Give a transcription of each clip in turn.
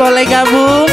Boleh gabung?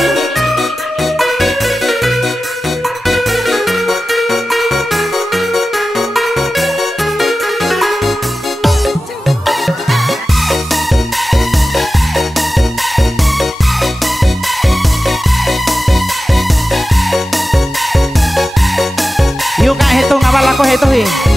Yuk kak hitung apa laku hitung nih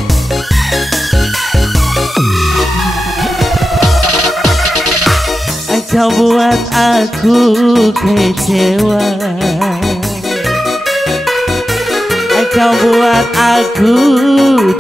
Kau buat aku kecewa. Kau buat aku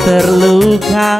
terluka.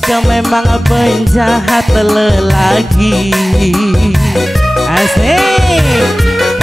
Kau memang penjahat lelaki. Asik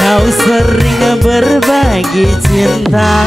Kau sering berbagi cinta.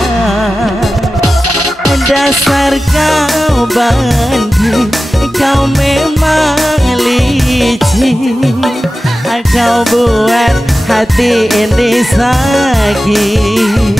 Dasar kau banding hati ini sakit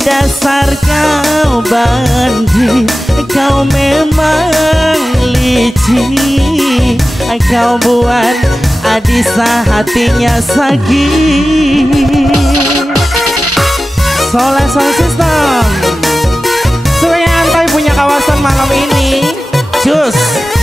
Dasar kau banding Kau memang licin Kau buat Adisa hatinya sakit Soleh Sound System Surya Antoy punya kawasan malam ini. Jus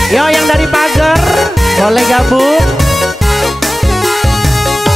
Yo yang dari pagar Boleh gabung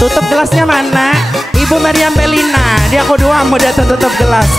Tutup gelasnya mana? Ibu Meriam Belina Dia aku dua mau datang tutup gelas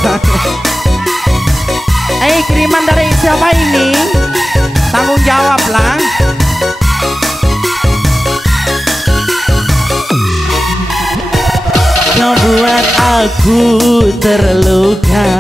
Eh kiriman dari siapa ini? Tanggung jawab lah Kau buat aku terluka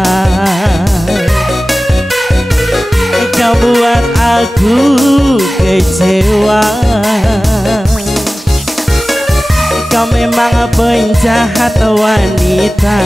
Kau buat aku Kau memang penjahat wanita.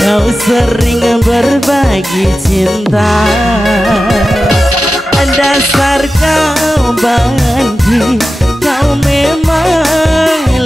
Kau sering berbagi cinta. Dasar kau banding Kau memang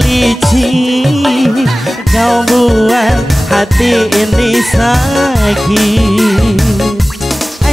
licin Kau buat hati ini sakit.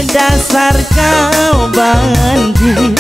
Dasar kau banding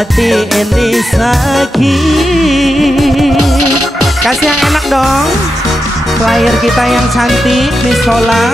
hati ini sakit Kasih yang enak dong. Player kita yang cantik di sekolah.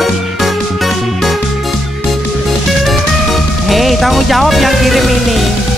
Hei tanggung jawab yang kirim ini